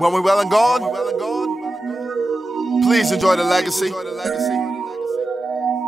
When we well and gone, please enjoy the legacy.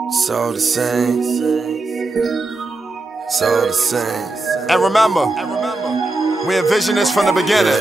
It's all the same. It's all the same. And remember, we envisioned this from the beginning.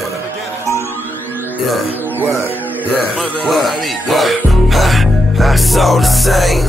Yeah, what? Yeah, what? What? It's all the same.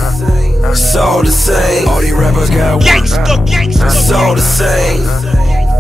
It's all the same. All these rappers got work. Gangsta, gangsta, It's all the same.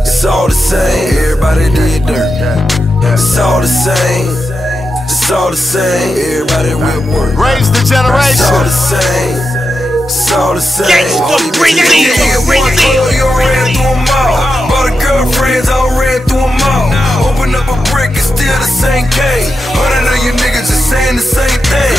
It's all the same. Everybody did dirt. It's all the same. It's all the same. Everybody with work. Raise the generation. It's all generation. the same. It's all the same. Gangsta, All these bring it bitches in, hit bring one it in. You ran through them all. Bought a girlfriends, I ran through them all. Open up a brick, it's still the same cane. Hundred of you niggas just saying the same thing.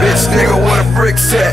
Bitch, nigga, where the bricks at?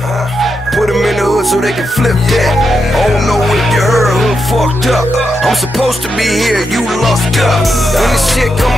Put them in the hood so they can flip that. I don't know if you heard, hood fucked up. I'm supposed to be here, you lost up. When the shit come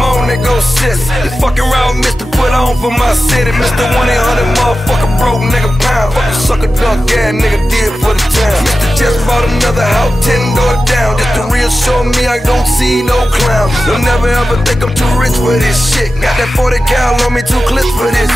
they. You fucking around, Mr. Put on for my city. Mr. 1 800 motherfucker broke nigga pound. Fucking sucker duck ass nigga did for the town. Mr. Just bought another house, 10 door down. Just to reassure me I don't see no clown. You'll never ever think I'm too rich for this shit. Got that 40 cal on me, two clips for this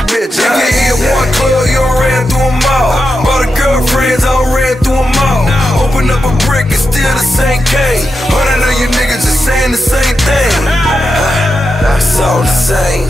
all the same.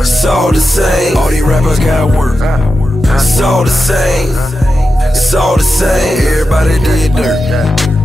It's all the same. All these rappers got work. It's all the same. It's all the same. Everybody did dirt.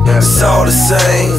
It's all the same.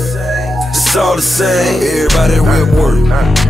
It's all the same. Everybody with work.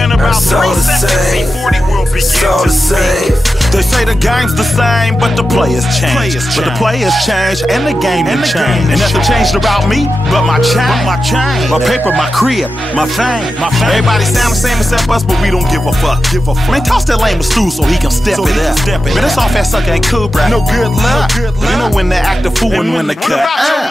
In about It's all three the seconds, same. E-40 will begin It's all to the same. They say the game's the same, but the players change. Players But the players change, and the game And and the change. game And nothing change. changed about me, but my chain. my chain. My paper, my crib, my fame. My fame. Everybody sound the same except us, but we don't give a fuck. Give a fuck. Man, toss that lame stew so he can step So it he can up. step it Man, this off that sucker ain't cool, bruh. No good luck. No good luck. You know when to act a fool and, And when to what cut. about your Uh,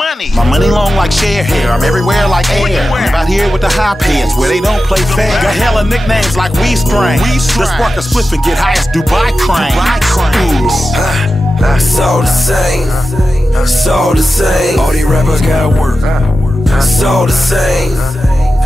money? My money long like share hair. I'm everywhere like air. Everywhere. I'm out here with the high pants where they don't play fair. Got hella nicknames like We Spring. We Let's Spring. spark a spliff and get high as Dubai Crane. Dubai Crane. It's all the same. It's all the same. All these rappers got work. It's all the same.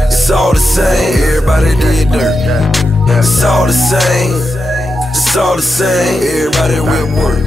It's all the same. Everybody did dirt. It's all the same. It's all the same. Everybody with work.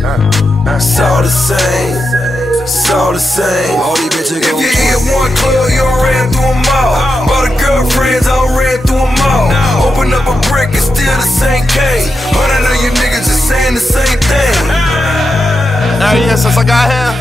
It's all the same. It's all the same. All these bitches If you hit one club, you ran through them all. Bought a girlfriends, I ran through them all. Open up a brick, it's still the same cane. Hundred of you niggas just saying the same thing. Every year since I got here,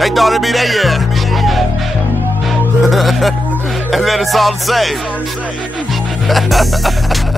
they thought it'd be their year. and then it's all the same.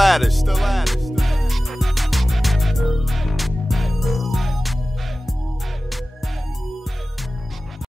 at it. Still at it.